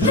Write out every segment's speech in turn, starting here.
It's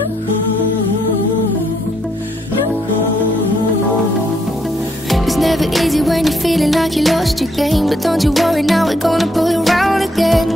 never easy when you're feeling like you lost your game. But don't you worry, now we're gonna pull it round again.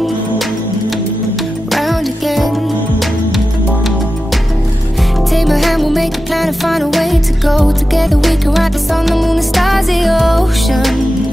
Round again. Take my hand, we'll make a plan and find a way to go. Together we can ride the sun, the moon, the stars, the ocean.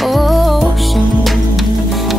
Ocean.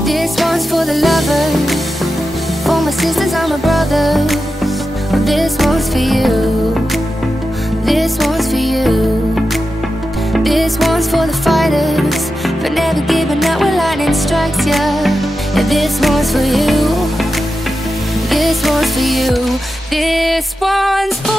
This one's for the lovers. For my sisters and my brothers. This one's for you. This one's for you. This one's for the fighters, for never giving up when lightning strikes ya. This one's for you. This one's for you. This one's for